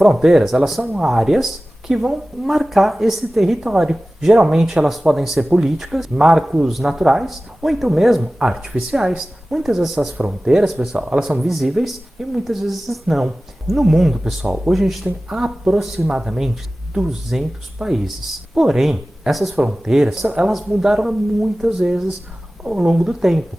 Fronteiras, elas são áreas que vão marcar esse território. Geralmente elas podem ser políticas, marcos naturais ou então mesmo artificiais. Muitas dessas fronteiras, pessoal, elas são visíveis e muitas vezes não. No mundo, pessoal, hoje a gente tem aproximadamente 200 países. Porém, essas fronteiras, elas mudaram muitas vezes ao longo do tempo.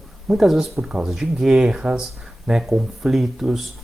Muitas vezes por causa de guerras, né, conflitos,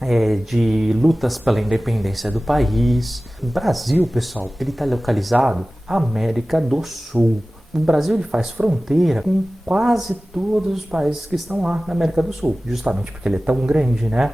é, de lutas pela independência do país. O Brasil, pessoal, ele está localizado América do Sul. O Brasil ele faz fronteira com quase todos os países que estão lá na América do Sul, justamente porque ele é tão grande, né?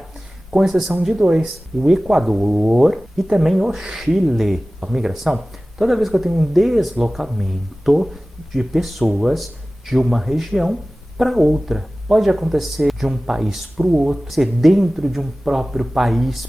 Com exceção de dois, o Equador e também o Chile. A migração, toda vez que eu tenho um deslocamento de pessoas de uma região para outra, Pode acontecer de um país para o outro, ser dentro de um próprio país